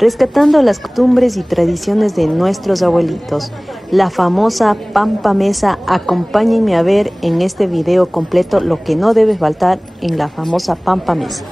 rescatando las costumbres y tradiciones de nuestros abuelitos. La famosa Pampa Mesa, acompáñenme a ver en este video completo lo que no debe faltar en la famosa Pampa Mesa.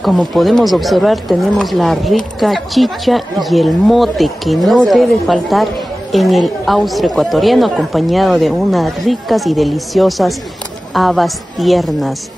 Como podemos observar tenemos la rica chicha y el mote que no debe faltar en el austro ecuatoriano acompañado de unas ricas y deliciosas habas tiernas.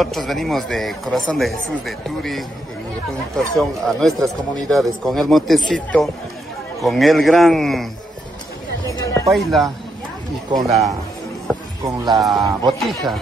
Nosotros venimos de Corazón de Jesús de Turi en representación a nuestras comunidades con el montecito, con el gran paila y con la, con la botija.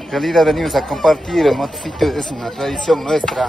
En realidad venimos a compartir, el montecito es una tradición nuestra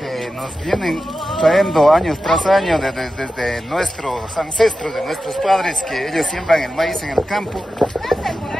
que nos vienen trayendo años tras año desde, desde nuestros ancestros, de nuestros padres, que ellos siembran el maíz en el campo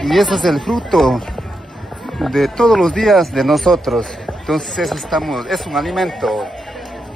y eso es el fruto de todos los días de nosotros. Entonces eso estamos, es un alimento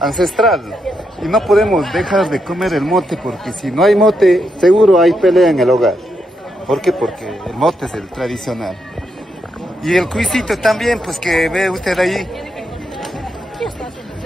ancestral y no podemos dejar de comer el mote porque si no hay mote seguro hay pelea en el hogar. ¿Por qué? Porque el mote es el tradicional. Y el cuisito también, pues que ve usted ahí.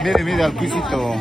Mire, mire al cuisito.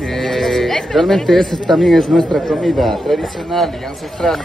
Eh, realmente eso también es nuestra comida tradicional y ancestral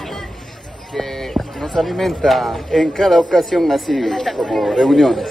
nos alimenta en cada ocasión así como reuniones.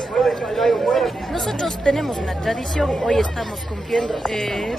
Nosotros tenemos una tradición, hoy estamos cumpliendo eh,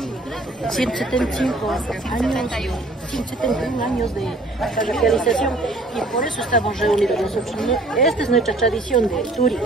175 años, 171 años de la realización y por eso estamos reunidos nosotros. Esta es nuestra tradición de Turi.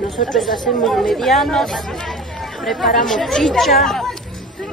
Nosotros hacemos medianos, preparamos chicha,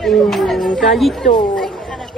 un gallito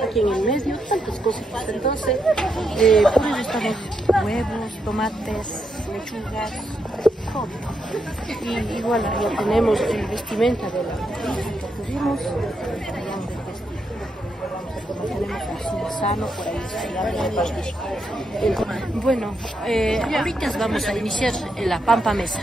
aquí en el medio, tantas cositas. Entonces, eh, por eso estamos huevos, tomates, lechugas, todo. Y igual ya tenemos el vestimenta de la que tuvimos, Bueno, eh, ahorita vamos a iniciar la pampa mesa.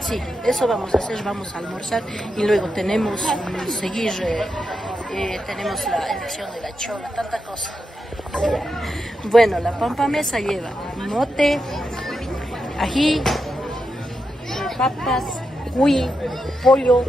Sí, eso vamos a hacer, vamos a almorzar y luego tenemos seguir eh, eh, tenemos la elección de la chola, tanta cosa. Bueno, la pampa mesa lleva mote, ají, papas, cuy, pollo,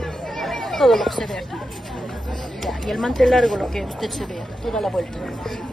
todo lo que se ve aquí. y el mantel largo, lo que usted se vea, toda la vuelta,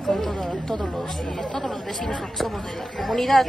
con todos, los, todos los vecinos que somos de la comunidad,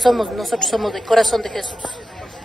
somos, nosotros somos de Corazón de Jesús.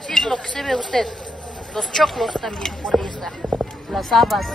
Sí, es lo que se ve usted. Los choclos también, por ahí está. Las habas,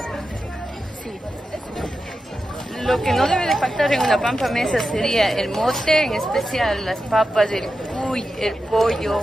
lo que no debe de faltar en una pampa mesa sería el mote, en especial las papas, el cuy, el pollo,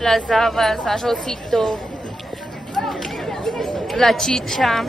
las habas, arrocito, la chicha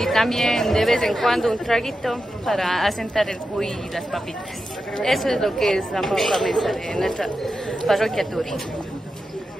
y también de vez en cuando un traguito para asentar el cuy y las papitas. Eso es lo que es la pampa mesa de nuestra parroquia Turi.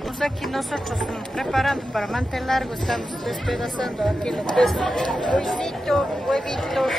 Pues aquí nosotros preparando para mantel largo, estamos despedazando aquí lo que es huesito, huevitos,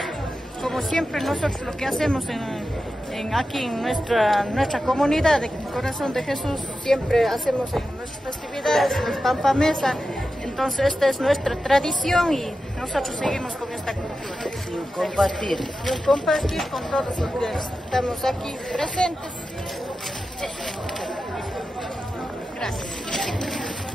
como siempre nosotros lo que hacemos en, aquí en nuestra, nuestra comunidad de Corazón de Jesús, siempre hacemos en nuestras festividades, en Pampa Mesa, entonces esta es nuestra tradición y nosotros seguimos con esta cultura. Y compartir. Y un compartir con todos los que estamos aquí presentes.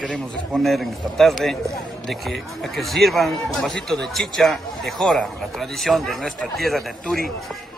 Queremos exponer en esta tarde de que, a que sirvan un vasito de chicha de jora, la tradición de nuestra tierra de Turi,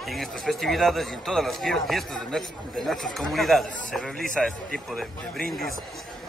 en estas festividades y en todas las fiestas de, nuestras comunidades. Se realiza este tipo de, de brindis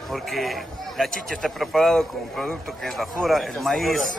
porque la chicha está preparada con un producto que es la jora, el maíz,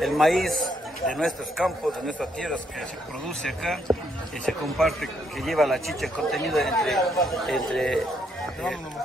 el maíz de nuestros campos, de nuestras tierras que se produce acá y se comparte, que lleva la chicha contenido entre, entre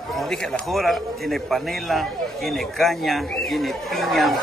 como dije, la jora tiene panela, tiene caña, tiene piña,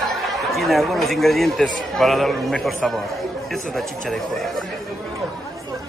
y tiene algunos ingredientes para darle un mejor sabor. Esa es la chicha de jora.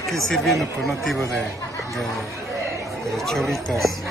Aquí sirviendo por motivo de, de, de choritas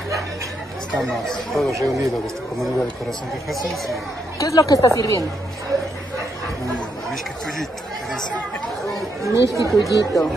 estamos todos reunidos de esta comunidad del corazón de Jesús. ¿Qué es lo que está sirviendo? Un mishkituyito, que dice. Mishkituyito.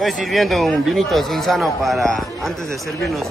Estoy sirviendo un vinito sano para, antes de servirnos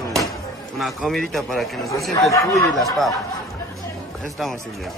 una comidita para que nos asiente el cuy y las papas. Estamos sirviendo.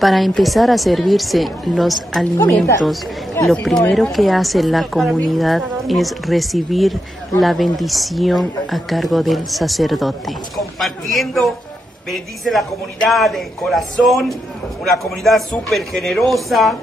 Para empezar a servirse los alimentos, lo primero que hace la comunidad es recibir la bendición a cargo del sacerdote. Compartiendo, bendice la comunidad de corazón, una comunidad súper generosa,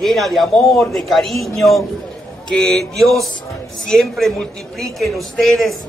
llena de amor, de cariño, que Dios siempre multiplique en ustedes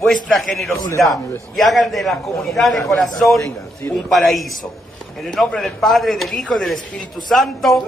vuestra generosidad y hagan de la comunidad de corazón un paraíso. En el nombre del Padre, del Hijo y del Espíritu Santo.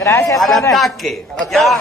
Gracias, Al ataque. Ya.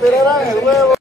Gracias,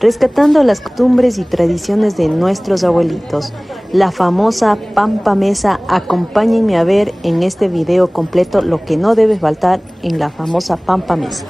Rescatando las costumbres y tradiciones de nuestros abuelitos, la famosa Pampa Mesa, acompáñenme a ver en este video completo lo que no debe faltar en la famosa Pampa Mesa.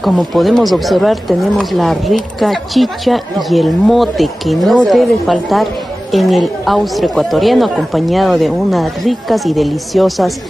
Como podemos observar, tenemos la rica chicha y el mote que no debe faltar en el austro ecuatoriano, acompañado de unas ricas y deliciosas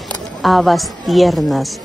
habas tiernas.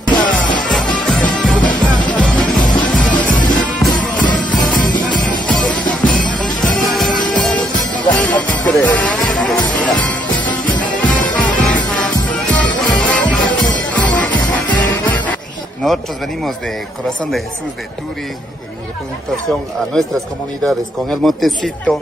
Nosotros venimos de Corazón de Jesús de Turi en representación a nuestras comunidades con el montecito,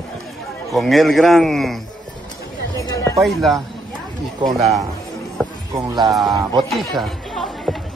con el gran paila y con la, con la botija.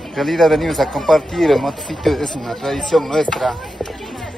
En realidad venimos a compartir, el montecito es una tradición nuestra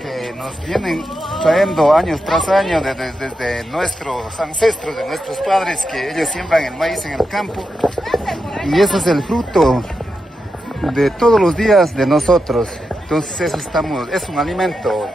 que nos vienen trayendo años tras año desde, nuestros ancestros, de nuestros padres, que ellos siembran el maíz en el campo y eso es el fruto de todos los días de nosotros. Entonces eso estamos, es un alimento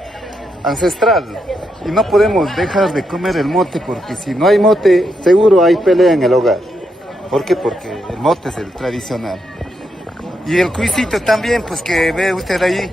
ancestral y no podemos dejar de comer el mote porque si no hay mote seguro hay pelea en el hogar. ¿Por qué? Porque el mote es el tradicional. Y el cuisito también, pues que ve usted ahí.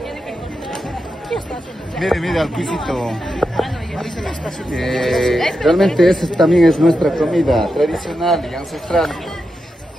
Mire, mire al cuisito. Eh, realmente esa también es nuestra comida tradicional y ancestral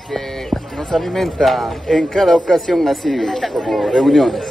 que nos alimenta en cada ocasión así como reuniones.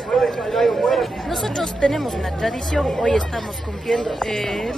Nosotros tenemos una tradición, hoy estamos cumpliendo eh,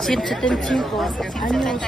175 años,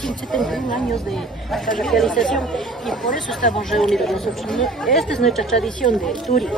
171 años de la realización y por eso estamos reunidos nosotros. Esta es nuestra tradición de Turi.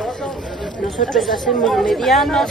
Nosotros hacemos medianos,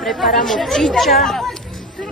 preparamos chicha,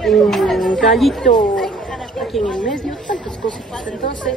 un gallito aquí en el medio, tantas cositas. Entonces,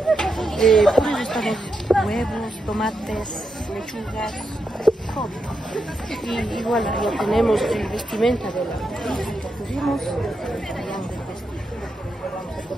eh, por eso estamos huevos, tomates, lechugas, todo. Y igual ya tenemos el vestimenta de la que tuvimos.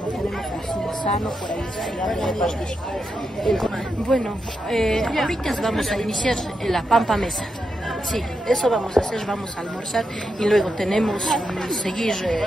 Tenemos sano por ahí Bueno, eh, ahorita vamos a iniciar la Pampa Mesa. Sí, eso vamos a hacer, vamos a almorzar y luego tenemos seguir eh,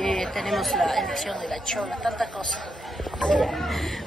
eh, tenemos la elección de la chola, tanta cosa.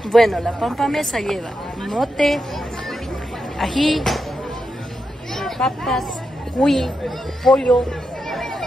Bueno, la pampa mesa lleva mote, ají, papas, cuy, pollo,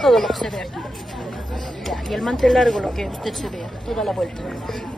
todo lo que se ve aquí. y el mantel largo, lo que usted se vea, toda la vuelta,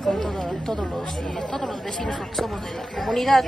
con todos, los, todos los vecinos que somos de la comunidad,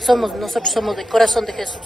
somos, nosotros somos de Corazón de Jesús.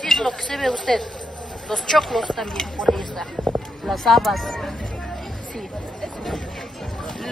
Sí, es lo que se ve usted. Los choclos también, por ahí está. Las habas,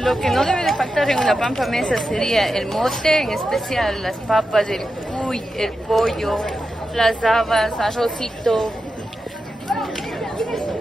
lo que no debe de faltar en una pampa mesa sería el mote, en especial las papas, el cuy, el pollo, las habas, arrocito,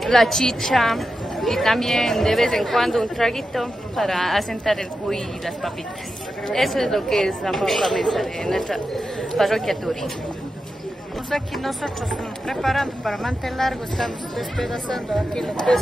la chicha y también de vez en cuando un traguito para asentar el cuy y las papitas. Eso es lo que es la pampa mesa de nuestra parroquia Turi. Pues aquí nosotros preparando para mantel largo, estamos despedazando aquí lo que es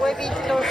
huevitos,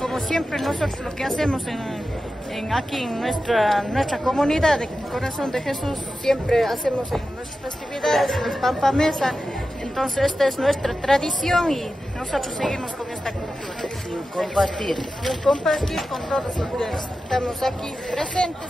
como siempre nosotros lo que hacemos en, aquí en nuestra, nuestra comunidad de Corazón de Jesús, siempre hacemos en nuestras festividades, en Pampa Mesa, entonces esta es nuestra tradición y nosotros seguimos con esta cultura. Y compartir. Y compartir con todos los que estamos aquí presentes.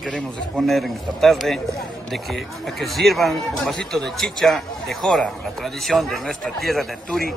Queremos exponer en esta tarde de que, a que sirvan un vasito de chicha de jora, la tradición de nuestra tierra de Turi,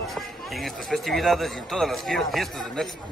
en estas festividades y en todas las fiestas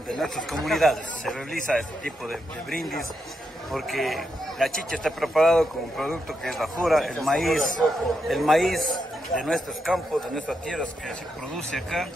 de, nuestras comunidades. Se realiza este tipo de, brindis porque la chicha está preparada con un producto que es la jora, el maíz, el maíz de nuestros campos, de nuestras tierras que se produce acá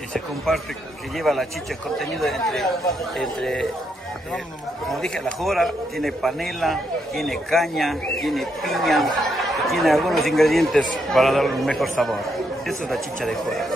y se comparte, que lleva la chicha contenido entre, entre eh, como dije, la jora tiene panela, tiene caña, tiene piña, tiene algunos ingredientes para dar un mejor sabor. Esa es la chicha de jora.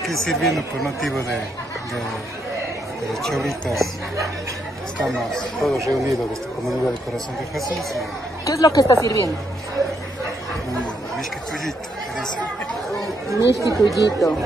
Aquí sirviendo por motivo de, de, choritas. Estamos todos reunidos de esta comunidad del corazón de Jesús. ¿Qué es lo que está sirviendo? Un mishkituyito, ¿qué dice? Mishkituyito.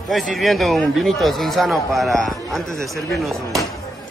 Estoy sirviendo un vinito sano para, antes de servirnos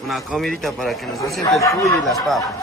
una comidita para que nos asiente el cuy y las papas.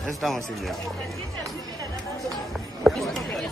Eso estamos sirviendo.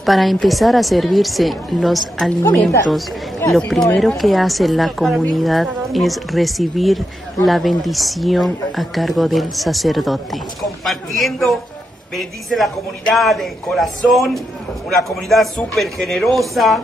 Para empezar a servirse los alimentos, lo primero que hace la comunidad es recibir la bendición a cargo del sacerdote. Compartiendo, bendice la comunidad de corazón, una comunidad súper generosa,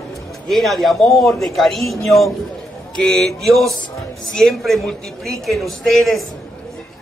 llena de amor, de cariño. Que Dios siempre multiplique en ustedes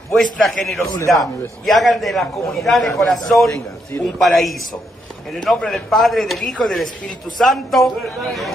vuestra generosidad y hagan de la comunidad de corazón un paraíso. En el nombre del Padre, del Hijo y del Espíritu Santo.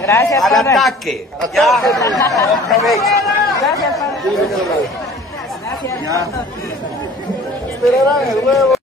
Gracias, Al ataque. Ya. Gracias, Padre. Esperarán el huevo.